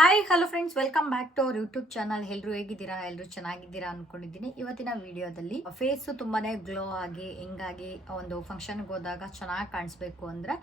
Hi hello friends welcome back to our YouTube channel ಎಲ್ಲರೂ ಹೇಗಿದ್ದೀರಾ? ಎಲ್ಲರೂ ಚೆನ್ನಾಗಿದ್ದೀರಾ ಅನ್ಕೊಂಡಿದ್ದೀನಿ. ಇವತ್ತಿನ ವಿಡಿಯೋದಲ್ಲಿ ಫೇಸ್ ತುಂಬಾನೇ ಗ್ಲೋ ಆಗಿ ಹೆಂಗಾಗಿ ಒಂದು ಫಂಕ್ಷನ್ಗೆ ಹೋದಾಗ ಚೆನ್ನಾಗಿ ಕಾಣಿಸ್ಬೇಕು ಅಂದ್ರೆ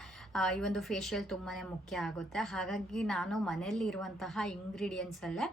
ಈ ಒಂದು ಫೇಶಿಯಲ್ ತುಂಬಾನೇ ಮುಖ್ಯ ಆಗುತ್ತೆ. ಹಾಗಾಗಿ ನಾನು ಮನೆಯಲ್ಲಿ ಇರುವಂತಹ ಇಂಗ್ರೀಡಿಯೆಂಟ್ಸ್ ಅಲ್ಲೇ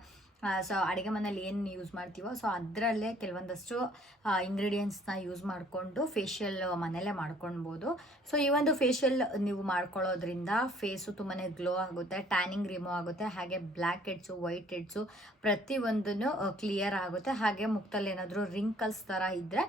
ಸೊ ಅಡುಗೆ ಮನೇಲಿ ಏನು ಯೂಸ್ ಮಾಡ್ತೀವೋ ಸೊ ಅದರಲ್ಲೇ ಕೆಲವೊಂದಷ್ಟು ಇಂಗ್ರೀಡಿಯೆಂಟ್ಸ್ನ ಯೂಸ್ ಮಾಡಿಕೊಂಡು ಫೇಶಿಯಲ್ ಮನೇಲೇ ಮಾಡ್ಕೊಳ್ಬೋದು ಸೊ ಈ ಒಂದು ಫೇಶಿಯಲ್ ನೀವು ಮಾಡ್ಕೊಳ್ಳೋದ್ರಿಂದ ಫೇಸು ತುಂಬಾ ಗ್ಲೋ ಆಗುತ್ತೆ ಟ್ಯಾನಿಂಗ್ ರಿಮೂವ್ ಆಗುತ್ತೆ, ಹಾಗೆ ಬ್ಲ್ಯಾಕ್ ಹೆಡ್ಸು ವೈಟ್ ಹೆಡ್ಸು ಪ್ರತಿಯೊಂದನ್ನು ಕ್ಲಿಯರ್ ಆಗುತ್ತೆ. ಹಾಗೆ ಮುಖದಲ್ಲಿ ಏನಾದರೂ ರಿಂಕಲ್ಸ್ ಥರ ಇದ್ದರೆ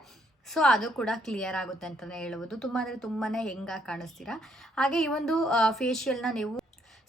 ಸೊ ಅದು ಕೂಡ ಕ್ಲಿಯರ್ ಆಗುತ್ತೆ ಅಂತಲೇ ಹೇಳ್ಬೋದು. ತುಂಬ ಅಂದರೆ ತುಂಬಾ ಹೆಂಗಾಗಿ ಕಾಣಿಸ್ತೀರಾ? ಹಾಗೆ ಈ ಒಂದು ಫೇಶಿಯಲ್ನ ನೀವು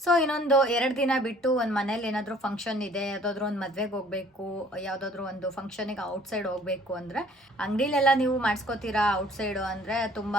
ಸೊ ಇನ್ನೊಂದು ಎರಡು ದಿನ ಬಿಟ್ಟು ಒಂದು ಮನೇಲಿ ಏನಾದರೂ ಫಂಕ್ಷನ್ ಇದೆ, ಯಾವುದಾದ್ರೂ ಒಂದು ಮದುವೆಗೆ ಹೋಗಬೇಕು, ಯಾವುದಾದ್ರೂ ಒಂದು ಫಂಕ್ಷನಿಗೆ ಔಟ್ಸೈಡ್ ಹೋಗಬೇಕು ಅಂದರೆ, ಅಂಗಡಿಲೆಲ್ಲ ನೀವು ಮಾಡಿಸ್ಕೋತೀರಾ ಔಟ್ಸೈಡು ಅಂದರೆ ತುಂಬ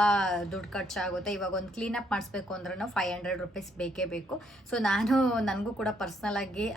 ದುಡ್ಡು ಖರ್ಚಾಗುತ್ತೆ. ಇವಾಗ ಒಂದು ಕ್ಲೀನಪ್ ಮಾಡಿಸ್ಬೇಕು ಅಂದ್ರೂ ಫೈವ್ ಹಂಡ್ರೆಡ್ ರುಪೀಸ್ ಬೇಕೇ ಬೇಕು. ಸೊ ನಾನು, ನನಗೂ ಕೂಡ ಪರ್ಸ್ನಲಾಗಿ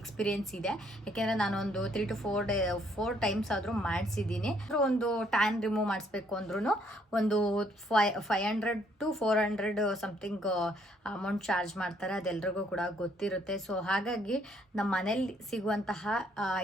ಎಕ್ಸ್ಪೀರಿಯೆನ್ಸ್ ಇದೆ. ಯಾಕೆಂದರೆ ನಾನೊಂದು three to four day four times ಆದರೂ ಮಾಡಿಸಿದ್ದೀನಿ. ಒಂದು ಟ್ಯಾನ್ ರಿಮೂವ್ ಮಾಡಿಸ್ಬೇಕು ಅಂದ್ರೂ ಒಂದು fi five hundred to four hundred something amount charge ಮಾಡ್ತಾರೆ ಅದೆಲ್ರಿಗೂ ಕೂಡ ಗೊತ್ತಿರುತ್ತೆ. ಸೊ ಹಾಗಾಗಿ ನಮ್ಮ ಮನೇಲಿ ಸಿಗುವಂತಹ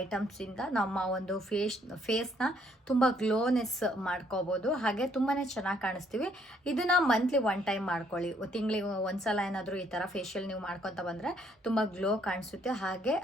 ಐಟಮ್ಸಿಂದ ನಮ್ಮ ಒಂದು ಫೇಸ್ ಫೇಸ್ನ ತುಂಬ ಗ್ಲೋನೆಸ್ ಮಾಡ್ಕೋಬೋದು. ಹಾಗೆ ತುಂಬಾ ಚೆನ್ನಾಗಿ ಕಾಣಿಸ್ತೀವಿ. ಇದನ್ನ ಮಂತ್ಲಿ ಒನ್ ಟೈಮ್ ಮಾಡ್ಕೊಳ್ಳಿ. ತಿಂಗಳಿಗೆ ಒಂದ್ಸಲ ಏನಾದರೂ ಈ ಥರ ಫೇಶಿಯಲ್ ನೀವು ಮಾಡ್ಕೊತ ಬಂದರೆ ತುಂಬ ಗ್ಲೋ ಕಾಣಿಸುತ್ತೆ. ಹಾಗೆ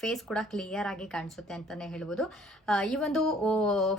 ಫೇಸ್ ಕೂಡ ಕ್ಲಿಯರ್ ಆಗಿ ಕಾಣಿಸುತ್ತೆ ಅಂತಲೇ ಹೇಳ್ಬೋದು. ಈ ಒಂದು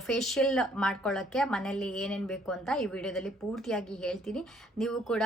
ಫೇಶಿಯಲ್ ಮಾಡ್ಕೊಳ್ಳೋಕ್ಕೆ ಮನೆಯಲ್ಲಿ ಏನೇನು ಬೇಕು ಅಂತ ಈ ವಿಡಿಯೋದಲ್ಲಿ ಪೂರ್ತಿಯಾಗಿ ಹೇಳ್ತೀನಿ. ನೀವು ಕೂಡ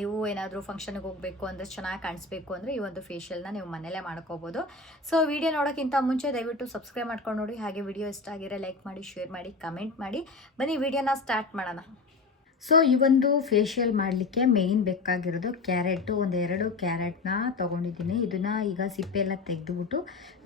ನೀವು ಏನಾದರೂ ಫಂಕ್ಷನ್ಗೆ ಹೋಗಬೇಕು ಅಂದರೆ ಚೆನ್ನಾಗಿ ಕಾಣಿಸ್ಬೇಕು ಅಂದರೆ ಈ ಒಂದು ಫೇಶಿಯಲ್ನ ನೀವು ಮನೇಲೇ ಮಾಡ್ಕೋಬೋದು. ಸೊ ವಿಡಿಯೋ ನೋಡೋಕ್ಕಿಂತ ಮುಂಚೆ ದಯವಿಟ್ಟು ಸಬ್ಸ್ಕ್ರೈಬ್ ಮಾಡ್ಕೊಂಡು ನೋಡಿ. ಹಾಗೆ ವಿಡಿಯೋ ಇಷ್ಟ ಆಗಿರೋ ಲೈಕ್ ಮಾಡಿ ಶೇರ್ ಮಾಡಿ ಕಮೆಂಟ್ ಮಾಡಿ. ಬನ್ನಿ ವಿಡಿಯೋನ ಸ್ಟಾರ್ಟ್ ಮಾಡೋಣ. ಸೊ ಈ ಒಂದು ಫೇಶಿಯಲ್ ಮಾಡಲಿಕ್ಕೆ ಮೇಯ್ನ್ ಬೇಕಾಗಿರೋದು ಕ್ಯಾರೆಟು ಒಂದು ಎರಡು ಕ್ಯಾರೆಟ್ನ ತೊಗೊಂಡಿದ್ದೀನಿ. ಇದನ್ನು ಈಗ ಸಿಪ್ಪೆ ಎಲ್ಲ ತೆಗೆದುಬಿಟ್ಟು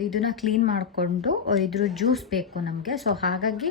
ಇದನ್ನು ಕ್ಲೀನ್ ಮಾಡಿಕೊಂಡು ಇದ್ರ ಜ್ಯೂಸ್ ಬೇಕು ನಮಗೆ. ಸೊ ಹಾಗಾಗಿ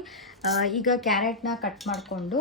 ಈಗ ಕ್ಯಾರೆಟ್ನ ಕಟ್ ಮಾಡಿಕೊಂಡು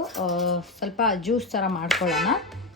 ಸ್ವಲ್ಪ ಜ್ಯೂಸ್ ಥರ ಮಾಡ್ಕೊಳ್ಳೋಣ.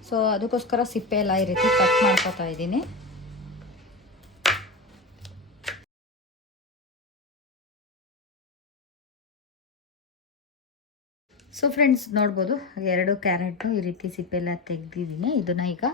ಸೊ ಅದಕ್ಕೋಸ್ಕರ ಸಿಪ್ಪೆ ಎಲ್ಲ ಈ ರೀತಿ ಕಟ್ ಮಾಡ್ಕೋತಾ ಇದ್ದೀನಿ. ಸೊ ಫ್ರೆಂಡ್ಸ್ ನೋಡ್ಬೋದು, ಎರಡು ಕ್ಯಾರೆಟು ಈ ರೀತಿ ಸಿಪ್ಪೆಲ್ಲ ತೆಗೆದಿದ್ದೀನಿ. ಇದನ್ನು ಈಗ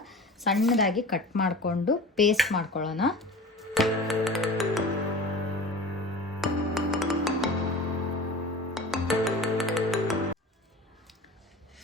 ಸಣ್ಣದಾಗಿ ಕಟ್ ಮಾಡಿಕೊಂಡು ಪೇಸ್ಟ್ ಮಾಡ್ಕೊಳ್ಳೋಣ.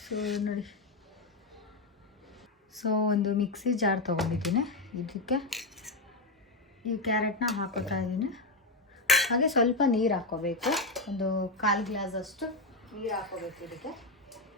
ಸೊ ನೋಡಿ. ಸೊ, ಒಂದು ಮಿಕ್ಸಿ ಜಾರ್ ತೊಗೊಂಡಿದ್ದೀನಿ. ಇದಕ್ಕೆ ಈ ಕ್ಯಾರೆಟ್ನ ಹಾಕೋತಾ ಇದ್ದೀನಿ. ಹಾಗೆ ಸ್ವಲ್ಪ ನೀರು ಹಾಕೋಬೇಕು. ಒಂದು ಕಾಲು ಗ್ಲಾಸ್ ಅಷ್ಟು ನೀರು ಹಾಕೋಬೇಕು ಇದಕ್ಕೆ.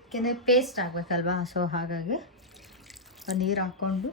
ಯಾಕೆಂದರೆ ಪೇಸ್ಟ್ ಆಗಬೇಕಲ್ವಾ, ಸೊ ಹಾಗಾಗಿ ನೀರು ಹಾಕ್ಕೊಂಡು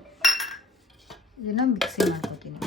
ಇದನ್ನು ಮಿಕ್ಸಿ ಮಾಡ್ಕೋತೀನಿ.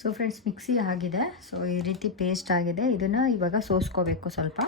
ಸೊ, ಫ್ರೆಂಡ್ಸ್, ಮಿಕ್ಸಿ ಆಗಿದೆ. ಸೊ, ಈ ರೀತಿ ಪೇಸ್ಟ್ ಆಗಿದೆ. ಇದನ್ನು ಇವಾಗ ಸೋಸ್ಕೋಬೇಕು ಸ್ವಲ್ಪ.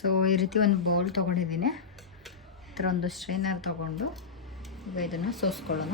ಸೊ, ಈ ರೀತಿ ಒಂದು ಬೌಲ್ ತೊಗೊಂಡಿದ್ದೀನಿ. ಥರ ಒಂದು ಸ್ಟ್ರೈನರ್ ತೊಗೊಂಡು ಈಗ ಇದನ್ನು ಸೋಸ್ಕೊಳ್ಳೋಣ.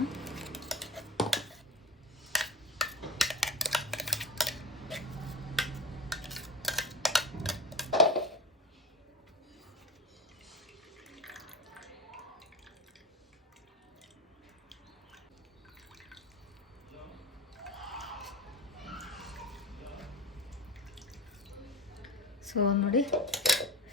ಸೊ ನೋಡಿ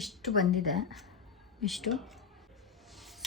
ಇಷ್ಟು ಬಂದಿದೆ. ಇಷ್ಟು.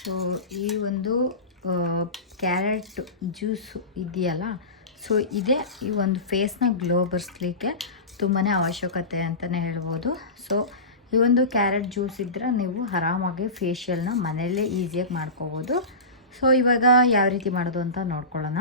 ಸೊ ಈ ಒಂದು ಕ್ಯಾರೆಟ್ ಜ್ಯೂಸು ಇದೆಯಲ್ಲ? ಸೊ ಇದೇ. ಈ ಒಂದು ಫೇಸ್ನ ಗ್ಲೋ ಬರ್ಸ್ಲಿಕ್ಕೆ ತುಂಬಾ ಅವಶ್ಯಕತೆ ಅಂತಲೇ ಹೇಳ್ಬೋದು. ಸೊ ಈ ಒಂದು ಕ್ಯಾರೆಟ್ ಜ್ಯೂಸ್ ಇದ್ದರೆ ನೀವು ಆರಾಮಾಗಿ ಫೇಶಿಯಲ್ನ ಮನೆಯಲ್ಲೇ ಈಸಿಯಾಗಿ ಮಾಡ್ಕೋಬೋದು. ಸೊ ಇವಾಗ ಯಾವ ರೀತಿ ಮಾಡೋದು ಅಂತ ನೋಡ್ಕೊಳ್ಳೋಣ.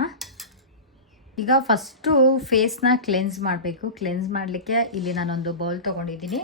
ಈಗ ಫಸ್ಟು ಫೇಸ್ನ ಕ್ಲೆನ್ಸ್ ಮಾಡಬೇಕು. ಕ್ಲೆನ್ಸ್ ಮಾಡಲಿಕ್ಕೆ ಇಲ್ಲಿ ನಾನೊಂದು ಬೌಲ್ ತೊಗೊಂಡಿದ್ದೀನಿ.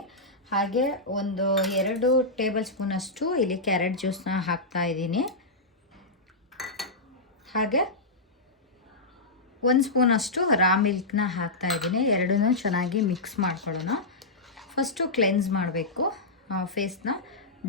ಹಾಗೆ ಒಂದು ಎರಡು ಟೇಬಲ್ ಸ್ಪೂನಷ್ಟು ಇಲ್ಲಿ ಕ್ಯಾರೆಟ್ ಜ್ಯೂಸ್ನ ಹಾಕ್ತಾ ಇದ್ದೀನಿ. ಹಾಗೆ ಒಂದು ಸ್ಪೂನಷ್ಟು ರಾ ಮಿಲ್ಕ್ನ ಹಾಕ್ತಾ ಇದ್ದೀನಿ. ಎರಡನ್ನೂ ಚೆನ್ನಾಗಿ ಮಿಕ್ಸ್ ಮಾಡ್ಕೊಳ್ಳೋಣ. ಫಸ್ಟು ಕ್ಲೆನ್ಸ್ ಮಾಡಬೇಕು ಫೇಸ್ನ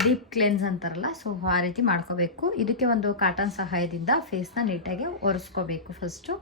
ಡೀಪ್ ಕ್ಲೆನ್ಸ್ ಅಂತಾರಲ್ಲ, ಸೊ ಆ ರೀತಿ ಮಾಡ್ಕೋಬೇಕು. ಇದಕ್ಕೆ ಒಂದು ಕಾಟನ್ ಸಹಾಯದಿಂದ ಫೇಸ್ನ ನೀಟಾಗಿ ಒರೆಸ್ಕೋಬೇಕು ಫಸ್ಟು.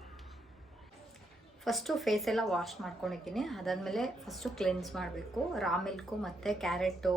ಫಸ್ಟು ಫೇಸ್ ಎಲ್ಲ ವಾಶ್ ಮಾಡ್ಕೊಂಡಿದ್ದೀನಿ. ಅದಾದಮೇಲೆ ಫಸ್ಟು ಕ್ಲೆನ್ಸ್ ಮಾಡಬೇಕು. ರಾ ಮಿಲ್ಕು ಮತ್ತು ಕ್ಯಾರೆಟು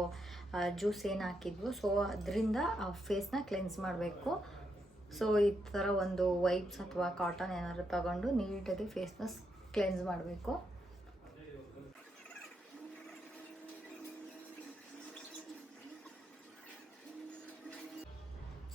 ಜ್ಯೂಸ್ ಏನು ಹಾಕಿದ್ವು ಸೊ ಅದರಿಂದ ಫೇಸ್ನ ಕ್ಲೆನ್ಸ್ ಮಾಡಬೇಕು. ಸೊ ಈ ಥರ ಒಂದು ವೈಪ್ಸ್ ಅಥವಾ ಕಾಟನ್ ಏನಾದ್ರು ತಗೊಂಡು ನೀಟಾಗಿ ಫೇಸ್ನ ಕ್ಲೆನ್ಸ್ ಮಾಡಬೇಕು.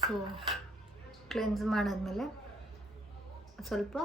ಸೊ ಕ್ಲೆನ್ಸ್ ಮಾಡಾದ್ಮೇಲೆ ಸ್ವಲ್ಪ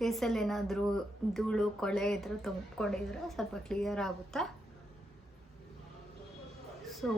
ಫೇಸಲ್ಲಿ ಏನಾದರೂ ಧೂಳು, ಕೊಳೆ ಇದ್ರೆ ತುಂಬ್ಕೊಂಡಿದ್ರೆ ಸ್ವಲ್ಪ ಕ್ಲಿಯರ್ ಆಗುತ್ತೆ? ಸೊ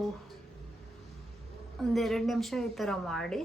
ಒಂದೆರಡು ನಿಮಿಷ ಈ ಥರ ಮಾಡಿ.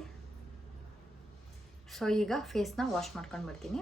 ಸೊ ಈಗ ಫೇಸ್ನ ವಾಶ್ ಮಾಡ್ಕೊಂಡು ಬರ್ತೀನಿ.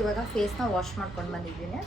ಇವಾಗ ಫೇಸ್ನ ವಾಶ್ ಮಾಡ್ಕೊಂಡು ಬಂದಿದ್ದೀನಿ.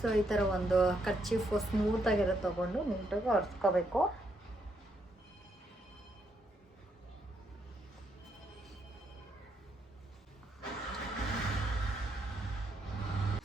ಸೊ ಈ ಥರ ಒಂದು ಕರ್ಚೀಫು ಸ್ಮೂತಾಗಿರೋ ತೊಗೊಂಡು ನೀಟಾಗಿ ಒರೆಸ್ಕೋಬೇಕು.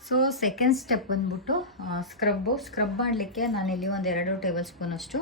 ಸೊ ಸೆಕೆಂಡ್ ಸ್ಟೆಪ್ ಬಂದ್ಬಿಟ್ಟು ಸ್ಕ್ರಬ್ಬು ಸ್ಕ್ರಬ್ ಮಾಡಲಿಕ್ಕೆ ನಾನಿಲ್ಲಿ ಒಂದು ಎರಡು ಟೇಬಲ್ ಸ್ಪೂನಷ್ಟು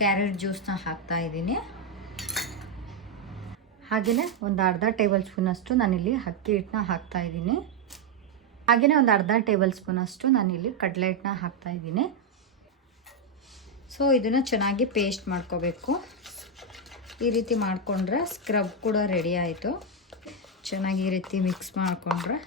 ಕ್ಯಾರೆಟ್ ಜ್ಯೂಸ್ನ ಹಾಕ್ತಾ ಇದ್ದೀನಿ. ಹಾಗೆಯೇ ಒಂದು ಅರ್ಧ ಟೇಬಲ್ ಸ್ಪೂನಷ್ಟು ನಾನಿಲ್ಲಿ ಅಕ್ಕಿ ಹಿಟ್ಟನ್ನ ಹಾಕ್ತಾ ಇದ್ದೀನಿ. ಹಾಗೆಯೇ ಒಂದು ಅರ್ಧ ಟೇಬಲ್ ಸ್ಪೂನಷ್ಟು ನಾನಿಲ್ಲಿ ಕಡಲೆ ಹಿಟ್ಟನ್ನ ಹಾಕ್ತಾ ಇದ್ದೀನಿ. ಸೊ ಇದನ್ನು ಚೆನ್ನಾಗಿ ಪೇಸ್ಟ್ ಮಾಡ್ಕೋಬೇಕು. ಈ ರೀತಿ ಮಾಡಿಕೊಂಡ್ರೆ ಸ್ಕ್ರಬ್ ಕೂಡ ರೆಡಿ ಆಯಿತು. ಚೆನ್ನಾಗಿ ಈ ರೀತಿ ಮಿಕ್ಸ್ ಮಾಡಿಕೊಂಡ್ರೆ.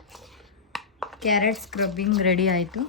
ಕ್ಯಾರೆಟ್ ಸ್ಕ್ರಬ್ಬಿಂಗ್ ರೆಡಿ ಆಯಿತು.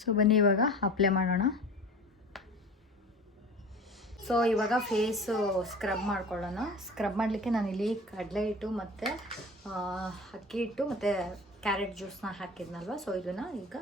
ಸೊ ಬನ್ನಿ ಇವಾಗ ಅಪ್ಲೈ ಮಾಡೋಣ. ಸೊ ಇವಾಗ ಫೇಸು ಸ್ಕ್ರಬ್ ಮಾಡ್ಕೊಳ್ಳೋಣ. ಸ್ಕ್ರಬ್ ಮಾಡಲಿಕ್ಕೆ ನಾನಿಲ್ಲಿ ಕಡಲೆ ಹಿಟ್ಟು ಮತ್ತು ಅಕ್ಕಿ ಹಿಟ್ಟು ಮತ್ತು ಕ್ಯಾರೆಟ್ ಜ್ಯೂಸ್ನ ಹಾಕಿದ್ನಲ್ವ? ಸೊ ಇದನ್ನು ಈಗ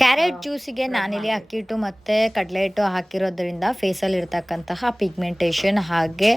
ಕ್ಯಾರೆಟ್ ಜ್ಯೂಸಿಗೆ ನಾನಿಲ್ಲಿ ಅಕ್ಕಿ ಹಿಟ್ಟು ಮತ್ತು ಕಡಲೆ ಹಿಟ್ಟು ಹಾಕಿರೋದ್ರಿಂದ ಫೇಸಲ್ಲಿ ಇರ್ತಕ್ಕಂತಹ ಪಿಗ್ಮೆಂಟೇಷನ್ ಹಾಗೆ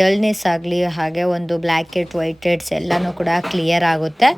ಡಲ್ನೆಸ್ ಆಗಲಿ ಹಾಗೆ ಒಂದು ಬ್ಲ್ಯಾಕ್ ಹೆಡ್ ವೈಟ್ ಹೆಡ್ಸ್ ಎಲ್ಲನೂ ಕೂಡ ಕ್ಲಿಯರ್ ಆಗುತ್ತೆ.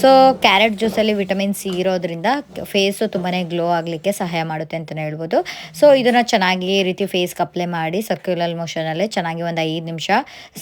ಸೊ ಕ್ಯಾರೆಟ್ ಜ್ಯೂಸಲ್ಲಿ ವಿಟಮಿನ್ ಸಿ ಇರೋದ್ರಿಂದ ಫೇಸು ತುಂಬಾ ಗ್ಲೋ ಆಗಲಿಕ್ಕೆ ಸಹಾಯ ಮಾಡುತ್ತೆ ಅಂತಲೇ ಹೇಳ್ಬೋದು. ಸೊ ಇದನ್ನು ಚೆನ್ನಾಗಿ ಈ ರೀತಿ ಫೇಸ್ಗೆ ಅಪ್ಲೈ ಮಾಡಿ ಸರ್ಕ್ಯುಲರ್ ಮೋಷನಲ್ಲೇ ಚೆನ್ನಾಗಿ ಒಂದು ಐದು ನಿಮಿಷ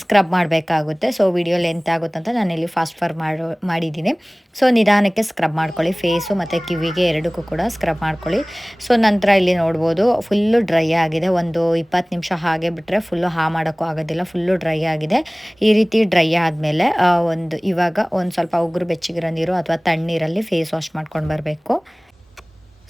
ಸ್ಕ್ರಬ್ ಮಾಡಬೇಕಾಗುತ್ತೆ. ಸೊ ವಿಡಿಯೋ ಲೆಂತ್ ಆಗುತ್ತೆ ಅಂತ ನಾನಿಲ್ಲಿ ಫಾಸ್ಟ್ ಫಾರ್ ಮಾಡೋ ಮಾಡಿದ್ದೀನಿ. ಸೊ ನಿಧಾನಕ್ಕೆ ಸ್ಕ್ರಬ್ ಮಾಡ್ಕೊಳ್ಳಿ ಫೇಸು ಮತ್ತು ಕಿವಿಗೆ ಎರಡಕ್ಕೂ ಕೂಡ ಸ್ಕ್ರಬ್ ಮಾಡ್ಕೊಳ್ಳಿ. ಸೊ ನಂತರ ಇಲ್ಲಿ ನೋಡ್ಬೋದು ಫುಲ್ಲು ಡ್ರೈ ಆಗಿದೆ. ಒಂದು ಇಪ್ಪತ್ತು ನಿಮಿಷ ಹಾಗೆ ಬಿಟ್ಟರೆ ಫುಲ್ಲು ಹಾ ಮಾಡೋಕ್ಕೂ ಆಗೋದಿಲ್ಲ. ಫುಲ್ಲು ಡ್ರೈ ಆಗಿದೆ. ಈ ರೀತಿ ಡ್ರೈ ಆದಮೇಲೆ ಒಂದು ಇವಾಗ ಒಂದು ಸ್ವಲ್ಪ ಉಗುರು ಬೆಚ್ಚಗಿರೋ ನೀರು ಅಥವಾ ತಣ್ಣೀರಲ್ಲಿ ಫೇಸ್ ವಾಶ್ ಮಾಡ್ಕೊಂಡು ಬರಬೇಕು.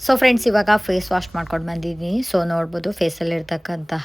ಸೊ ಫ್ರೆಂಡ್ಸ್ ಇವಾಗ ಫೇಸ್ ವಾಶ್ ಮಾಡ್ಕೊಂಡು ಬಂದಿದ್ದೀನಿ. ಸೊ ನೋಡ್ಬೋದು ಫೇಸಲ್ಲಿರ್ತಕ್ಕಂತಹ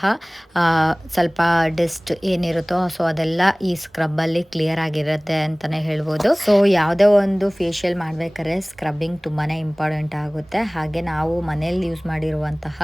ಸ್ವಲ್ಪ ಡೆಸ್ಟ್ ಏನಿರುತ್ತೋ ಸೊ ಅದೆಲ್ಲ ಈ ಸ್ಕ್ರಬ್ಬಲ್ಲಿ ಕ್ಲಿಯರ್ ಆಗಿರುತ್ತೆ ಅಂತಲೇ ಹೇಳ್ಬೋದು. ಸೊ ಯಾವುದೇ ಒಂದು ಫೇಶಿಯಲ್ ಮಾಡಬೇಕಾದ್ರೆ ಸ್ಕ್ರಬ್ಬಿಂಗ್ ತುಂಬಾ ಇಂಪಾರ್ಟೆಂಟ್ ಆಗುತ್ತೆ. ಹಾಗೆ ನಾವು ಮನೆಯಲ್ಲಿ ಯೂಸ್ ಮಾಡಿರುವಂತಹ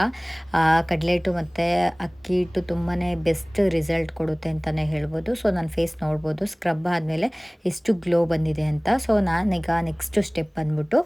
ಹಿಟ್ಟು ಮತ್ತು ಅಕ್ಕಿ ಹಿಟ್ಟು ತುಂಬಾ ಬೆಸ್ಟ್ ರಿಸಲ್ಟ್ ಕೊಡುತ್ತೆ ಅಂತಲೇ ಹೇಳ್ಬೋದು. ಸೊ ನನ್ನ ಫೇಸ್ ನೋಡ್ಬೋದು ಸ್ಕ್ರಬ್ ಆದಮೇಲೆ ಎಷ್ಟು ಗ್ಲೋ ಬಂದಿದೆ ಅಂತ. ಸೊ ನಾನೀಗ ನೆಕ್ಸ್ಟ್ ಸ್ಟೆಪ್ ಬಂದ್ಬಿಟ್ಟು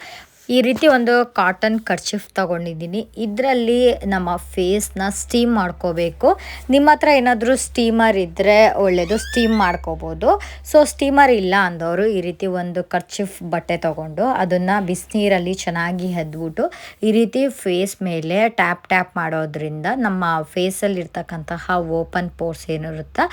ಈ ರೀತಿ ಒಂದು ಕಾಟನ್ ಕರ್ಚಿಫ್ ತಗೊಂಡಿದ್ದೀನಿ. ಇದರಲ್ಲಿ ನಮ್ಮ ಫೇಸ್ನ ಸ್ಟೀಮ್ ಮಾಡ್ಕೋಬೇಕು. ನಿಮ್ಮ ಹತ್ರ ಏನಾದರೂ ಸ್ಟೀಮರ್ ಇದ್ದರೆ ಒಳ್ಳೆಯದು ಸ್ಟೀಮ್ ಮಾಡ್ಕೋಬೋದು. ಸೊ ಸ್ಟೀಮರ್ ಇಲ್ಲ ಅಂದವರು ಈ ರೀತಿ ಒಂದು ಕರ್ಚಿಫ್ ಬಟ್ಟೆ ತೊಗೊಂಡು ಅದನ್ನು ಬಿಸಿನೀರಲ್ಲಿ ಚೆನ್ನಾಗಿ ಹೆದ್ಬಿಟ್ಟು ಈ ರೀತಿ ಫೇಸ್ ಮೇಲೆ ಟ್ಯಾಪ್ ಟ್ಯಾಪ್ ಮಾಡೋದ್ರಿಂದ ನಮ್ಮ ಫೇಸಲ್ಲಿ ಇರ್ತಕ್ಕಂತಹ ಓಪನ್ ಪೋರ್ಸ್ ಏನಿರುತ್ತೆ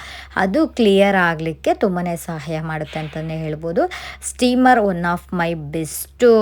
ಅದು ಕ್ಲಿಯರ್ ಆಗಲಿಕ್ಕೆ ತುಂಬಾ ಸಹಾಯ ಮಾಡುತ್ತೆ ಅಂತಲೇ ಹೇಳ್ಬೋದು. Steamer one of my best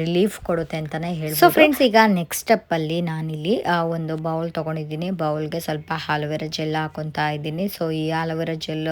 relief ಕೊಡುತ್ತೆ ಅಂತಲೇ ಹೇಳಿ ಸೊ ಫ್ರೆಂಡ್ಸ್ ಈಗ ನೆಕ್ಸ್ಟ್ ಸ್ಟೆಪ್ಪಲ್ಲಿ ನಾನಿಲ್ಲಿ ಒಂದು ಬೌಲ್ ತೊಗೊಂಡಿದ್ದೀನಿ. ಬೌಲ್ಗೆ ಸ್ವಲ್ಪ ಆಲೋವೆರಾ ಜೆಲ್ ಹಾಕೊತಾ ಇದ್ದೀನಿ. ಸೊ ಈ ಆಲೋವೆರಾ ಜೆಲ್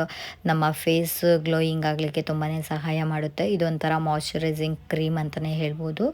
ನಮ್ಮ ಫೇಸ್ ಗ್ಲೋಯಿಂಗ್ ಆಗಲಿಕ್ಕೆ ತುಂಬಾ ಸಹಾಯ ಮಾಡುತ್ತೆ. ಇದೊಂಥರ ಮಾಯ್ಶ್ಚರೈಸಿಂಗ್ ಕ್ರೀಮ್ ಅಂತಲೇ ಹೇಳ್ಬೋದು.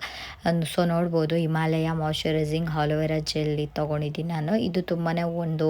ಸೊ ನೋಡ್ಬೋದು, ಹಿಮಾಲಯ ಮಾಯ್ಶ್ಚರೈಸಿಂಗ್ ಆಲೋವೆರಾ ಜೆಲ್ ತೊಗೊಂಡಿದ್ದೀನಿ ನಾನು. ಇದು ತುಂಬಾ ಒಂದು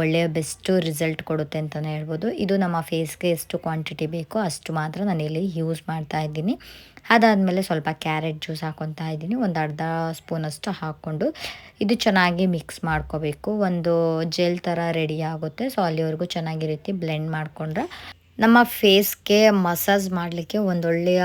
ಒಳ್ಳೆಯ ಬೆಸ್ಟ್ ರಿಸಲ್ಟ್ ಕೊಡುತ್ತೆ ಅಂತಲೇ ಹೇಳ್ಬೋದು. ಇದು ನಮ್ಮ ಫೇಸ್ಗೆ ಎಷ್ಟು ಕ್ವಾಂಟಿಟಿ ಬೇಕೋ ಅಷ್ಟು ಮಾತ್ರ ನಾನಿಲ್ಲಿ ಯೂಸ್ ಮಾಡ್ತಾ ಇದ್ದೀನಿ. ಅದಾದಮೇಲೆ ಸ್ವಲ್ಪ ಕ್ಯಾರೆಟ್ ಜ್ಯೂಸ್ ಹಾಕೊತಾ ಇದ್ದೀನಿ. ಒಂದು ಅರ್ಧ ಸ್ಪೂನಷ್ಟು ಹಾಕ್ಕೊಂಡು ಇದು ಚೆನ್ನಾಗಿ ಮಿಕ್ಸ್ ಮಾಡ್ಕೋಬೇಕು. ಒಂದು ಜೆಲ್ ಥರ ರೆಡಿ ಆಗುತ್ತೆ. ಸೊ ಅಲ್ಲಿವರೆಗೂ ಚೆನ್ನಾಗಿ ರೀತಿ ಬ್ಲೆಂಡ್ ಮಾಡಿಕೊಂಡ್ರೆ ನಮ್ಮ ಫೇಸ್ಗೆ ಮಸಾಜ್ ಮಾಡಲಿಕ್ಕೆ ಒಂದೊಳ್ಳೆಯ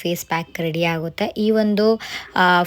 ಫೇಸ್ ಪ್ಯಾಕ್ ರೆಡಿ ಆಗುತ್ತೆ. ಈ ಒಂದು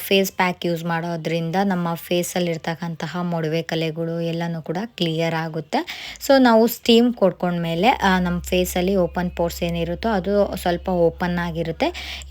ಫೇಸ್ ಪ್ಯಾಕ್ ಯೂಸ್ ಮಾಡೋದ್ರಿಂದ ನಮ್ಮ ಫೇಸಲ್ಲಿರ್ತಕ್ಕಂತಹ ಮೊಡವೆ ಕಲೆಗಳು ಎಲ್ಲನೂ ಕೂಡ ಕ್ಲಿಯರ್ ಆಗುತ್ತೆ. ಸೊ, ನಾವು ಸ್ಟೀಮ್ ಕೊಡ್ಕೊಂಡ್ಮೇಲೆ ನಮ್ಮ ಫೇಸಲ್ಲಿ ಓಪನ್ ಪೋರ್ಸ್ ಏನಿರುತ್ತೋ ಅದು ಸ್ವಲ್ಪ ಓಪನ್ ಆಗಿರುತ್ತೆ.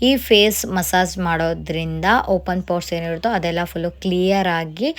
ಈ ಫೇಸ್ ಮಸಾಜ್ ಮಾಡೋದ್ರಿಂದ ಓಪನ್ ಪೋರ್ಸ್ ಏನಿರುತ್ತೋ ಅದೆಲ್ಲ ಫುಲ್ಲು ಕ್ಲಿಯರ್ ಆಗಿ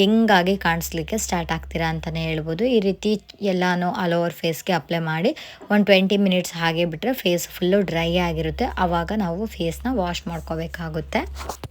ಹೆಂಗಾಗಿ ಕಾಣಿಸ್ಲಿಕ್ಕೆ ಸ್ಟಾರ್ಟ್ ಆಗ್ತೀರಾ ಅಂತಲೇ ಹೇಳ್ಬೋದು. ಈ ರೀತಿ ಎಲ್ಲನೂ ಆಲ್ ಓವರ್ ಫೇಸ್ಗೆ ಅಪ್ಲೈ ಮಾಡಿ ಒಂದು ಟ್ವೆಂಟಿ ಮಿನಿಟ್ಸ್ ಹಾಗೆ ಬಿಟ್ಟರೆ ಫೇಸ್ ಫುಲ್ಲು ಡ್ರೈ ಆಗಿರುತ್ತೆ. ಆವಾಗ ನಾವು ಫೇಸ್ನ ವಾಶ್ ಮಾಡ್ಕೋಬೇಕಾಗುತ್ತೆ.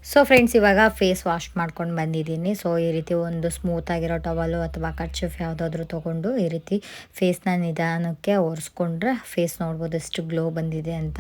ಸೊ ಫ್ರೆಂಡ್ಸ್ ಇವಾಗ ಫೇಸ್ ವಾಶ್ ಮಾಡ್ಕೊಂಡು ಬಂದಿದ್ದೀನಿ. ಸೊ ಈ ರೀತಿ ಒಂದು ಸ್ಮೂತ್ ಆಗಿರೋ ಟವಲು ಅಥವಾ ಕರ್ಚಿಫ್ ಯಾವುದಾದ್ರೂ ತೊಗೊಂಡು ಈ ರೀತಿ ಫೇಸ್ನ ನಿಧಾನಕ್ಕೆ ಒರೆಸ್ಕೊಂಡ್ರೆ ಫೇಸ್ ನೋಡ್ಬೋದು ಎಷ್ಟು ಗ್ಲೋ ಬಂದಿದೆ ಅಂತ.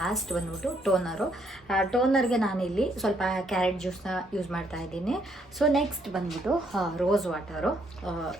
ಲಾಸ್ಟ್ ಬಂದ್ಬಿಟ್ಟು ಟೋನರು ಟೋನರ್ಗೆ ನಾನಿಲ್ಲಿ ಸ್ವಲ್ಪ ಕ್ಯಾರೆಟ್ ಜ್ಯೂಸ್ನ ಯೂಸ್ ಮಾಡ್ತಾ ಇದ್ದೀನಿ. ಸೊ ನೆಕ್ಸ್ಟ್ ಬಂದ್ಬಿಟ್ಟು ರೋಸ್ ವಾಟರು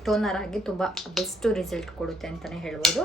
ಟೋನರ್ ಆಗಿ ತುಂಬ ಬೆಸ್ಟು ರಿಸಲ್ಟ್ ಕೊಡುತ್ತೆ ಅಂತಲೇ ಹೇಳ್ಬೋದು.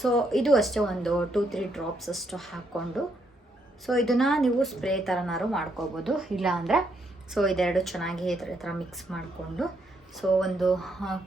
ಸೊ ಇದು ಅಷ್ಟೇ ಒಂದು ಟೂ ತ್ರೀ ಡ್ರಾಪ್ಸ್ ಅಷ್ಟು ಹಾಕ್ಕೊಂಡು. ಸೊ ಇದನ್ನು ನೀವು ಸ್ಪ್ರೇ ಥರನಾರು ಮಾಡ್ಕೋಬೋದು. ಇಲ್ಲ ಅಂದರೆ ಸೊ ಇದೆರಡು ಚೆನ್ನಾಗಿ ಈ ಥರ ಮಿಕ್ಸ್ ಮಾಡಿಕೊಂಡು. ಸೊ ಒಂದು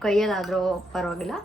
ಕೈಯಲ್ಲಾದರೂ ಪರವಾಗಿಲ್ಲ.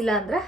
ಇಲ್ಲಾಂದರೆ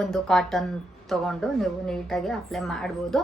ಒಂದು ಕಾಟನ್ ತೊಗೊಂಡು ನೀವು ನೀಟಾಗಿ ಅಪ್ಲೈ ಮಾಡ್ಬೋದು.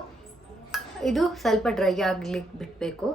ಇದು ಸ್ವಲ್ಪ ಡ್ರೈ ಆಗ್ಲಿಕ್ಕೆ ಬಿಡಬೇಕು.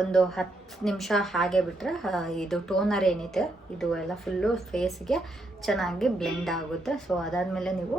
ಒಂದು ಹತ್ತು ನಿಮಿಷ ಹಾಗೆ ಬಿಟ್ಟರೆ ಇದು ಟೋನರ್ ಏನಿದೆ, ಇದು ಎಲ್ಲ ಫುಲ್ಲು ಫೇಸ್ಗೆ ಚೆನ್ನಾಗಿ ಬ್ಲೆಂಡ್ ಆಗುತ್ತೆ. ಸೊ ಅದಾದಮೇಲೆ ನೀವು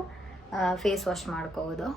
ಫೇಸ್ ವಾಶ್ ಮಾಡ್ಕೋಬೋದು.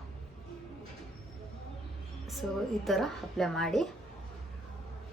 ಸೊ ಈ ಥರ ಅಪ್ಲೈ ಮಾಡಿ.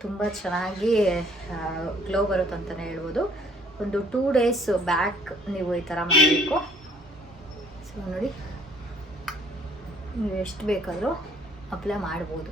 ತುಂಬ ಚೆನ್ನಾಗಿ ಗ್ಲೋ ಬರುತ್ತೆ ಅಂತಲೇ ಹೇಳ್ಬೋದು. ಒಂದು ಟೂ ಡೇಸ್ ಬ್ಯಾಕ್ ನೀವು ಈ ಥರ ಮಾಡಬೇಕು. ಸೊ ನೋಡಿ. ನೀವು ಎಷ್ಟು ಬೇಕಾದರೂ ಅಪ್ಲೈ ಮಾಡ್ಬೋದು.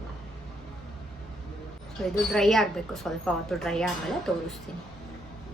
ಸೊ ಇದು ಡ್ರೈ ಆಗಬೇಕು. ಸ್ವಲ್ಪ ಹೊತ್ತು ಡ್ರೈ ಆದಮೇಲೆ ತೋರಿಸ್ತೀನಿ.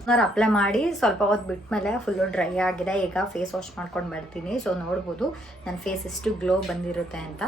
ಸುಮಾರು ಅಪ್ಲೈ ಮಾಡಿ, ಸ್ವಲ್ಪ ಹೊತ್ತು ಬಿಟ್ಮೇಲೆ ಫುಲ್ಲು ಡ್ರೈ ಆಗಿದೆ. ಈಗ ಫೇಸ್ ವಾಶ್ ಮಾಡ್ಕೊಂಡು ಬರ್ತೀನಿ. ಸೊ ನೋಡ್ಬೋದು. ನನ್ನ ಫೇಸ್ ಎಷ್ಟು ಗ್ಲೋ ಬಂದಿರುತ್ತೆ ಅಂತ.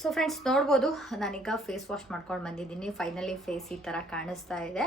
ಸೊ ಫ್ರೆಂಡ್ಸ್ ನೋಡ್ಬೋದು. ನಾನೀಗ ಫೇಸ್ ವಾಶ್ ಮಾಡ್ಕೊಂಡು ಬಂದಿದ್ದೀನಿ. ಫೈನಲಿ ಫೇಸ್ ಈ ಥರ ಕಾಣಿಸ್ತಾ ಇದೆ.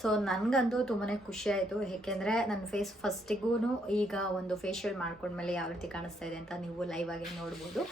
ಸೊ ನನಗಂತೂ ತುಂಬಾ ಖುಷಿಯಾಯಿತು ಏಕೆಂದರೆ ನನ್ನ ಫೇಸ್ ಫಸ್ಟಿಗೂ ಈಗ ಒಂದು ಫೇಶಿಯಲ್ ಮಾಡ್ಕೊಂಡ್ಮೇಲೆ ಯಾವ ರೀತಿ ಕಾಣಿಸ್ತಾ ಇದೆ ಅಂತ ನೀವು ಲೈವ್ ಆಗಿ ನೋಡ್ಬೋದು.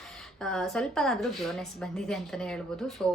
ಸ್ವಲ್ಪನಾದರೂ ಗ್ಲೋನೆಸ್ ಬಂದಿದೆ ಅಂತಲೇ ಹೇಳ್ಬೋದು. ಸೊ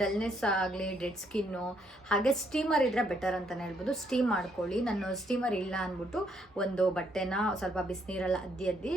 ಡಲ್ನೆಸ್ ಆಗಲಿ ಡೆಡ್ ಸ್ಕಿನ್ನು ಹಾಗೆ ಸ್ಟೀಮರ್ ಇದ್ದರೆ ಬೆಟರ್ ಅಂತಲೇ ಹೇಳ್ಬೋದು. ಸ್ಟೀಮ್ ಮಾಡ್ಕೊಳ್ಳಿ. ನಾನು ಸ್ಟೀಮರ್ ಇಲ್ಲ ಅಂದ್ಬಿಟ್ಟು ಒಂದು ಬಟ್ಟೆನ ಸ್ವಲ್ಪ ಬಿಸಿನೀರಲ್ಲಿ ಅದ್ದಿ ಅದ್ದಿ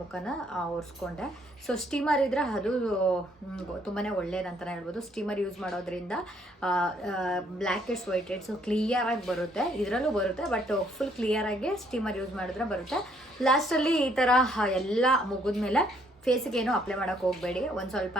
ಮುಖನ ಒರೆಸ್ಕೊಂಡೆ. ಸೊ ಸ್ಟೀಮರ್ ಇದ್ದರೆ ಅದು ತುಂಬಾ ಒಳ್ಳೇದಂತಲೇ ಹೇಳ್ಬೋದು. ಸ್ಟೀಮರ್ ಯೂಸ್ ಮಾಡೋದ್ರಿಂದ ಬ್ಲ್ಯಾಕ್ ಹೆಡ್ಸ್ ವೈಟ್ ಹೆಡ್ಸು ಕ್ಲಿಯರಾಗಿ ಬರುತ್ತೆ. ಇದರಲ್ಲೂ ಬರುತ್ತೆ ಬಟ್ ಫುಲ್ ಕ್ಲಿಯರಾಗಿ ಸ್ಟೀಮರ್ ಯೂಸ್ ಮಾಡಿದ್ರೆ ಬರುತ್ತೆ. ಲಾಸ್ಟಲ್ಲಿ ಈ ಥರ ಎಲ್ಲ ಮುಗಿದ್ಮೇಲೆ ಫೇಸಿಗೆ ಏನೂ ಅಪ್ಲೈ ಮಾಡೋಕೆ ಹೋಗಬೇಡಿ. ಒಂದು ಸ್ವಲ್ಪ,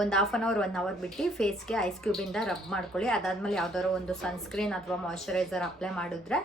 ಒಂದು half an hour one hour ಬಿಟ್ಟು ಫೇಸ್ಗೆ ಐಸ್ ಕ್ಯೂಬಿಂದ ರಬ್ ಮಾಡ್ಕೊಳ್ಳಿ. ಅದಾದಮೇಲೆ ಯಾವ್ದಾದ್ರು ಒಂದು ಸನ್ಸ್ಕ್ರೀನ್ ಅಥವಾ ಮಾಯಶ್ಚರೈಸರ್ ಅಪ್ಲೈ ಮಾಡಿದ್ರೆ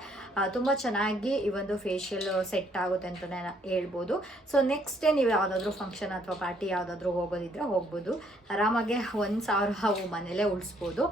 ತುಂಬ ಚೆನ್ನಾಗಿ ಈ ಒಂದು ಫೇಶಿಯಲ್ ಸೆಟ್ ಆಗುತ್ತೆ ಅಂತಲೇ ಹೇಳ್ಬೋದು. ಸೊ ನೆಕ್ಸ್ಟ್ ಡೇ ನೀವು ಯಾವುದಾದ್ರೂ ಫಂಕ್ಷನ್ ಅಥವಾ ಪಾರ್ಟಿ ಯಾವುದಾದ್ರೂ ಹೋಗೋದಿದ್ರೆ ಹೋಗ್ಬೋದು. ಆರಾಮಾಗೆ ಒಂದು ಸಾವಿರ ಅವು ಮನೇಲೇ ಉಳಿಸ್ಬೋದು.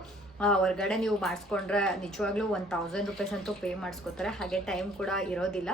ಹೊರ್ಗಡೆ ನೀವು ಮಾಡಿಸ್ಕೊಂಡ್ರೆ ನಿಜವಾಗ್ಲೂ ಒನ್ ತೌಸಂಡ್ ರುಪೀಸ್ ಅಂತೂ ಪೇ ಮಾಡಿಸ್ಕೋತಾರೆ. ಹಾಗೆ ಟೈಮ್ ಕೂಡ ಇರೋದಿಲ್ಲ.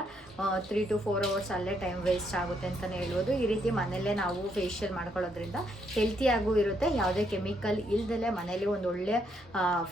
ತ್ರೀ ಟು ಫೋರ್ ಅವರ್ಸ್ ಅಲ್ಲೇ ಟೈಮ್ ವೇಸ್ಟ್ ಆಗುತ್ತೆ ಅಂತಲೇ ಹೇಳ್ಬೋದು. ಈ ರೀತಿ ಮನೆಯಲ್ಲೇ ನಾವು ಫೇಶಿಯಲ್ ಮಾಡ್ಕೊಳ್ಳೋದ್ರಿಂದ ಹೆಲ್ತಿಯಾಗೂ ಇರುತ್ತೆ. ಯಾವುದೇ ಕೆಮಿಕಲ್ ಇಲ್ಲದಲ್ಲೇ ಮನೇಲಿ ಒಂದು ಒಳ್ಳೆ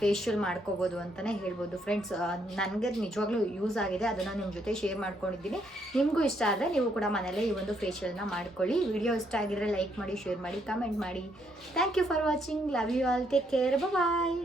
ಫೇಶಿಯಲ್ ಮಾಡ್ಕೋಬೋದು ಅಂತಲೇ ಹೇಳ್ಬೋದು. ಫ್ರೆಂಡ್ಸ್ ನನಗೆ ನಿಜವಾಗ್ಲೂ ಯೂಸ್ ಆಗಿದೆ. ಅದನ್ನು ನಿಮ್ಮ ಜೊತೆ ಶೇರ್ ಮಾಡ್ಕೊಂಡಿದ್ದೀನಿ. ನಿಮಗೂ ಇಷ್ಟ ಆದರೆ ನೀವು ಕೂಡ ಮನೇಲೇ ಈ ಒಂದು ಫೇಶಿಯಲ್ನ ಮಾಡ್ಕೊಳ್ಳಿ. ವಿಡಿಯೋ ಇಷ್ಟ ಆಗಿದ್ರೆ ಲೈಕ್ ಮಾಡಿ ಶೇರ್ ಮಾಡಿ ಕಮೆಂಟ್ ಮಾಡಿ. Thank you for watching love you all take care bye